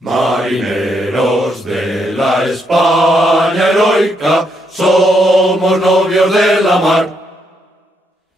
Marineros de la España heroica, somos novios de la mar.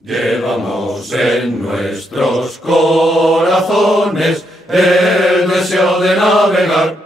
Llevamos en nuestros corazones el deseo de navegar.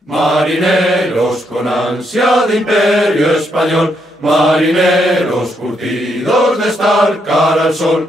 Marineros con ansia de imperio español, marineros curtidos de estar cara al sol.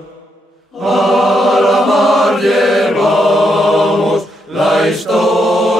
A la mar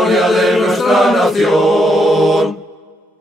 de nuestra nación.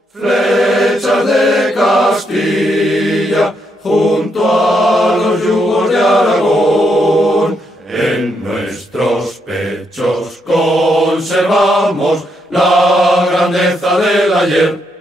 Flechas de Castilla junto a los yugos de Aragón. En nuestros pechos conservamos la grandeza del ayer.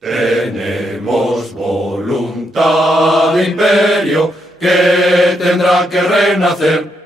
Tenemos voluntad de imperio que tendrá que renacer.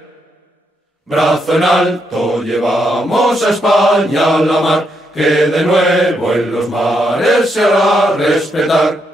Brazo en alto llevamos a España la mar, que de nuevo en los mares se hará respetar.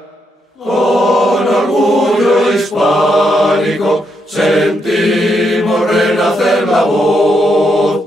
Con orgullo hispánico sentimos renacer la voz.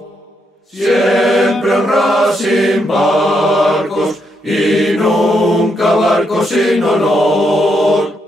Siempre honra sin barcos y nunca barcos sin honor.